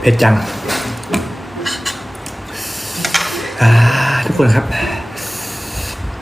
เผ็ดจังอ่าทุกคนครับ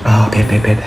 อ่าเผ็ดเผ็ดเผ็ด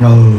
เออ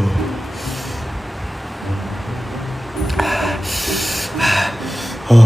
โอ้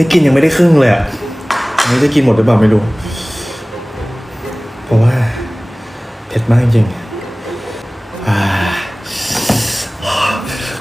นี่กินยังไม่ได้ครึ่งเลยอะอันนี้จะกินหมดหรือเปล่าไม่รู้ เพราะว่าเผ็ดมากจริงๆ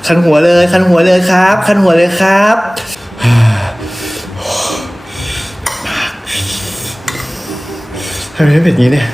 คันหัวเลยคันหัวเลยครับคันหัวเลยครับทำไมเผ็ดงี้เนี่ย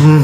อืม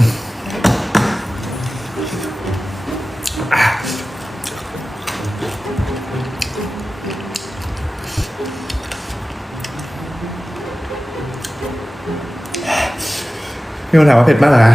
คนถามว่าเผ็ดมากเหรอคะ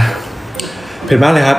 เผ็ดมากเลยครับ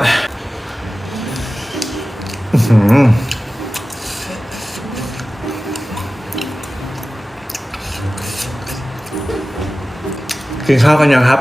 กินข้าวกันยังครับ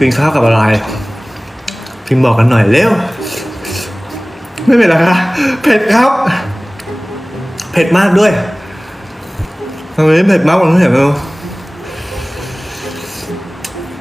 กินข้าวกับอะไรพิมบอกกันหน่อยเร็ว ไม่เผ็ดเหรอคะเผ็ดครับ เผ็ดมากด้วยทำไมไม่เผ็ดมากกว่าที่เห็นไม่รู้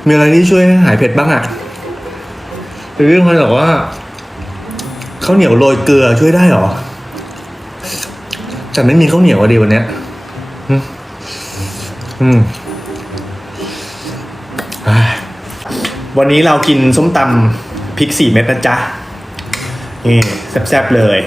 มีอะไรที่ช่วยให้หายเผ็ดบ้างอะหรือเรื่องคนบอกว่าข้าวเหนียวโรยเกลือช่วยได้หรอแต่ไม่มีข้าวเหนียวอะดีวันเนี้ยอืมอืมวันนี้เรากินส้มตำพริกสี่เม็ดนะจ๊ะนี่แซ่บๆเลย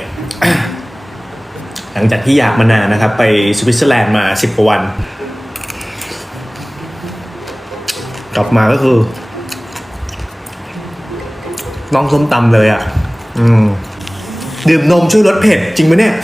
หลังจากที่อยากมานานนะครับ ไปสวิตเซอร์แลนด์มาสิบกว่าวัน กลับมาก็คือน้องส้มตำเลยอะ่ะ อืม ดื่มนมช่วยลดเผ็ดจริงไหมเนี่ย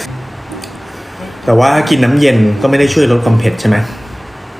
แต่ว่ากินน้ำเย็นก็ไม่ได้ช่วยลดความเผ็ดใช่ไหม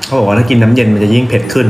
เขาบอกว่าถ้ากินน้ำเย็นมันจะยิ่งเผ็ดขึ้น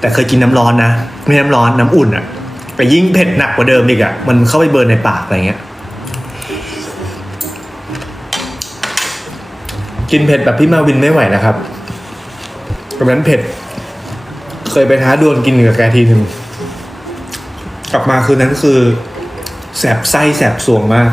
แต่เคยกินน้ำร้อนนะไม่น้ำร้อนน้ำอุ่นอะ่ะแต่ยิ่งเผ็ดหนักกว่าเดิมอีกอะ่ะ มันเข้าไปเบิร์นในปากอะไรเงี้ย กินเผ็ดแบบพี่มาวินไม่ไหวนะครับแบบนั้นเผ็ด เคยไปท้าดวลกินกับแกทีหนึ่งกลับมาคืนนั้นคือ แสบไส้แสบสวงมาก